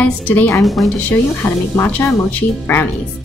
Today I'm going to show you how to make matcha mochi brownies.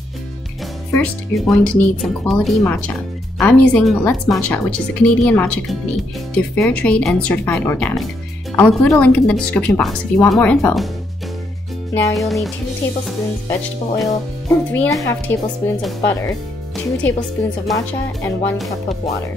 First, you're going to need some quality matcha. I'm using Let's Matcha, which is a Canadian matcha company. They're fair trade and certified organic. I'll include a link in the description box if you want more info. Now you'll need 2 tablespoons of vegetable oil, 3.5 tablespoons of butter, 2 tablespoons of matcha, and 1 cup of water.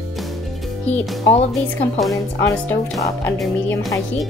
Heat all of these components on a stove top under medium-high heat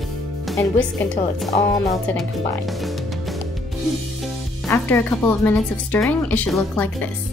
and whisk until it's all melted and combined. After a couple of minutes of stirring, it should look like this.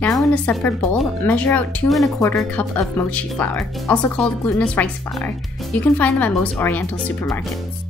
Now in a separate bowl, measure out two and a quarter cup of mochi flour, also called glutinous rice flour. You can find them at most oriental supermarkets.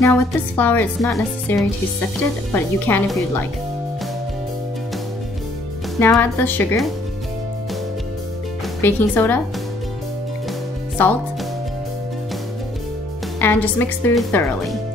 Now with this flour, it's not necessary to sift it, but you can if you'd like. Now add the sugar, baking soda, salt, and just mix through thoroughly.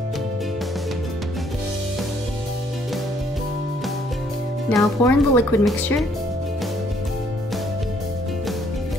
Now pour in the liquid mixture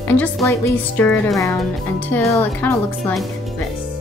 and just lightly stir it around until it kind of looks like this.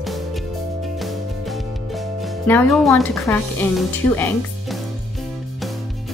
Now you'll want to crack in two eggs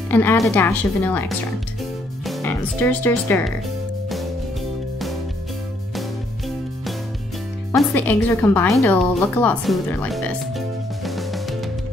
and add a dash of vanilla extract. And stir, stir, stir. Once the eggs are combined, it'll look a lot smoother like this.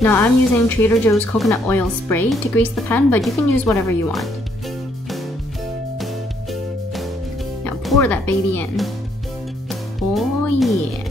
Now I'm using Trader Joe's coconut oil spray to grease the pan, but you can use whatever you want. Now pour that baby in. Oh yeah.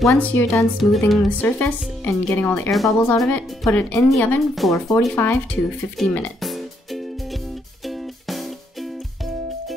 Once you're done smoothing the surface and getting all the air bubbles out of it, put it in the oven for 45 to 50 minutes.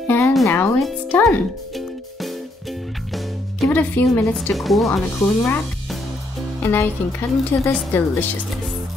And now it's done. Give it a few minutes to cool on a cooling rack and now you can cut into this deliciousness.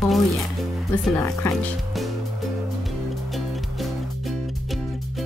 Oh yeah, listen to that crunch.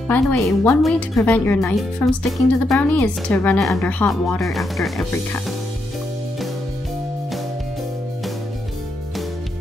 By the way, one way to prevent your knife from sticking to the brownie is to run it under hot water after every cut.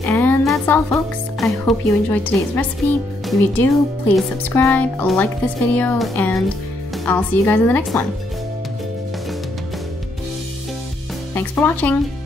And that's all folks. I hope you enjoyed today's recipe. If you do, please subscribe, like this video, and I'll see you guys in the next one. Thanks for watching!